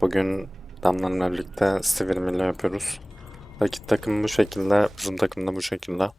Bugün Damla'nınla birlikte Sivir Milli yapıyoruz. Rakip takım bu şekilde, bizim takım da bu şekilde.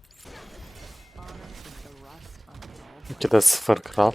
2'de 0 kral.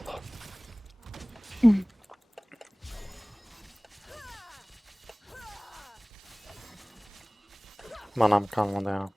Manam kalmadı ya.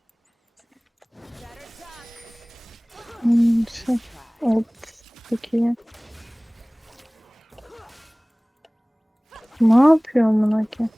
Hmm, şey, evet, çok Ne yapıyor amına ki?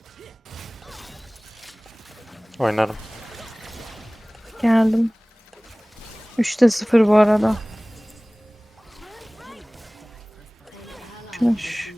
Oynarım. Geldim. 3'te 0 bu arada. Şunu şu-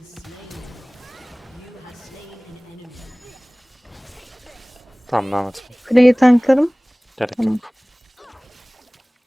Tamam devam et. Kuleyi tanklarım. Gerek Tamam. yok.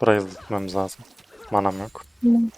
Burayı gitmemiz lazım. Manam yok. Tamam.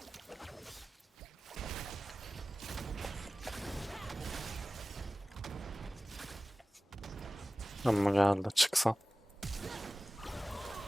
Ama geldi çıksa.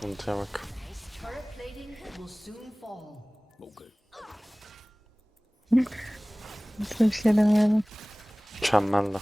Ultiye bak. Hiçbir bir şey demiyorum. Mükemmel de.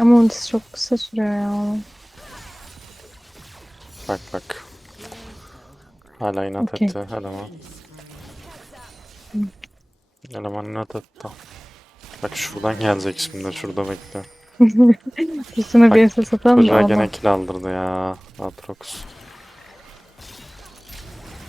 Ama ultisi çok kısa sürüyor ya. Bak bak. Hala inat Okey. etti eleman. Eleman inat etti. Bak şuradan gelecek şimdi. Şurada bekliyor. Üstüne bir ses atalım da Çocuğa gene kill aldırdı ya. Atrox.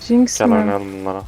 Jinx Gel mi? oynayalım bunlara.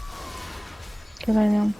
Gel oynayalım.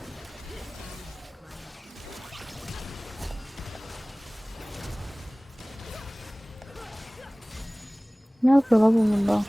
Ne yapıyor la bu burada?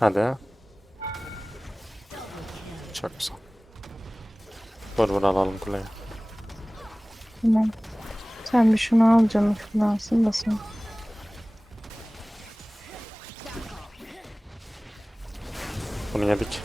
Hadi. Çok güzel. Vur vur alalım kuleyi. Tamam. Sen bir şunu al canım alsın da sen. Bunu yedik.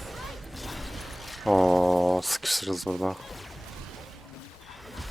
Oo sıkışırız burada.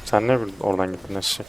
Sen ne oradan gittin eşek?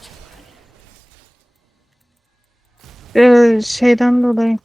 Ee, şeyden dolayı.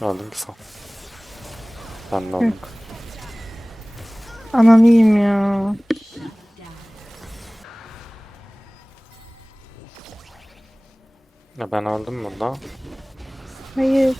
Öldün ki sen. Ben de öldüm. Ananı yiyeyim ya. Ya ben öldüm burada. Hayır.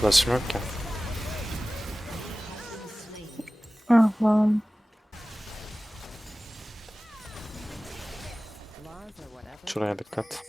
Flash'ım yok ki. Ah lan. Şuraya dikkat.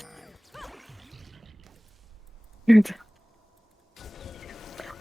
Evet.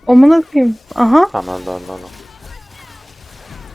Amına koyayım. Aha. Tamam öldü öldü öldü.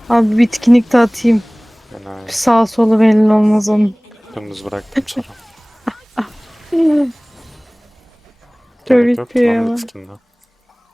Abi bitkinlik de atayım. Yine Sağ solu belli olmaz onun. dümdüz bıraktım çarı. Çok Gerek yok lan.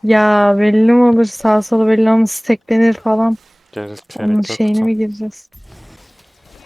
Ya belli mi olur? Sağ solu belli olmaz. Steklenir falan. Gerek, Onun gerek yok. şeyine da. mi gireceğiz?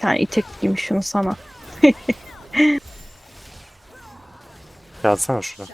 Yani itek gibi şunu sana. Gelsene şuraya.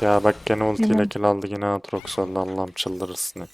Ya bak gene ultiyle Tamam. kill aldı yine Atrox öldü Allah'ım çıldırırsın. ya.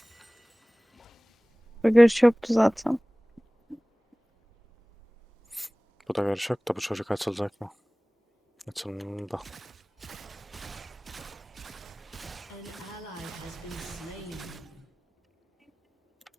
Bu görüş yoktu zaten. Bu da görüş yok da bu çocuk açılacak mı? Açılmadı da. An ally has been slain.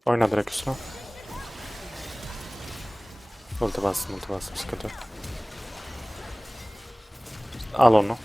Oyna direkt üstüne. Ulti bastım ulti bastım sıkıntı yok. Al onu.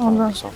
Allah. Güzel.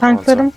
Tanklarım.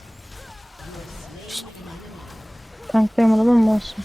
Tanklayamadım ama olsun.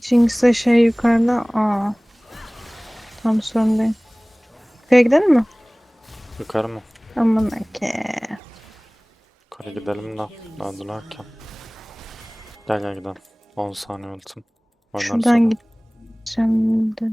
Jinx'e şey yukarıda. Aa. Tam sorun değil. Köye gidelim mi? Yukarı mı? Aman ake. Yukarı gidelim de. Öldülerken. Gel gel gidelim. 10 saniye ultim. Şuradan sonra. gideceğim. de.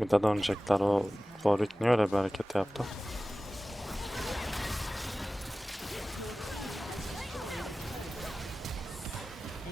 Bir de dönecekler. O Warwick niye öyle bir hareket yaptı?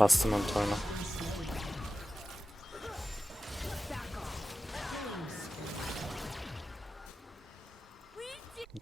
Bastım ulti oyuna.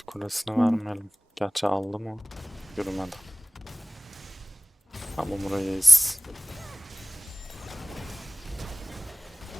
Kulesine vermeyelim. Gerçi aldı mı? Yürümedi. Ama burayız.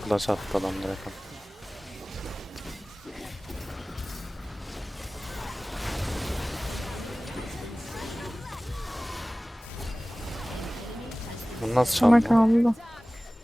Flash attı adam direkt. Bunu nasıl Sana çaldın? kaldı.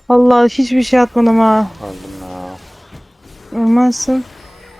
Vallahi hiçbir şey atmadım ha. Öldüm ya. Ölmezsin.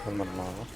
Ölmedim abi.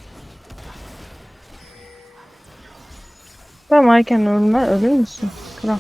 Ben varken ölme, ölür müsün? Kral.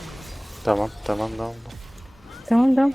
Devam, devam. devam. Tamam tamam.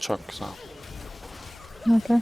Çok güzel. Okay.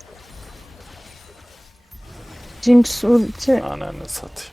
Jinx ulti Ananı satayım.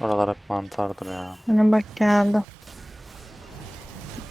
Oralar hep mantardır ya. Hani bak geldi.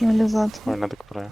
Öyle zaten. Oynadık buraya.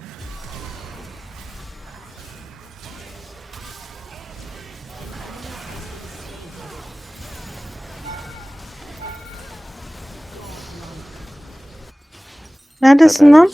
Neredesin lan?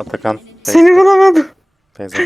Atakan. Seni bulamadım. Teyze.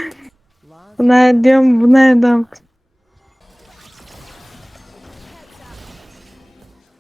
Bu nerede diyorum bu nereden?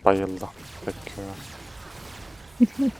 Bayıldı. Bekliyor.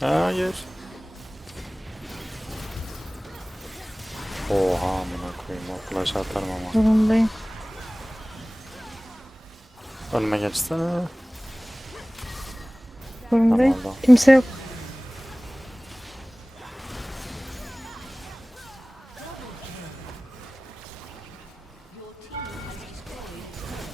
Hayır. Oha amına koyayım. Flash atarım ama. Zorundayım. Önüme geçsene. Zorundayım. Tamam. Kimse yok.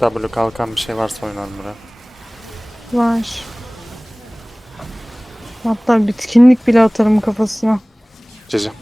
W kalkan bir şey varsa oynarım buraya. Var. Hatta bitkinlik bile atarım kafasına. Cici.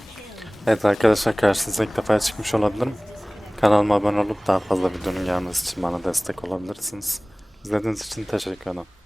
Evet arkadaşlar karşınıza ilk defa çıkmış olabilirim. Kanalıma abone olup daha fazla videonun gelmesi için bana destek olabilirsiniz. İzlediğiniz için teşekkür ederim.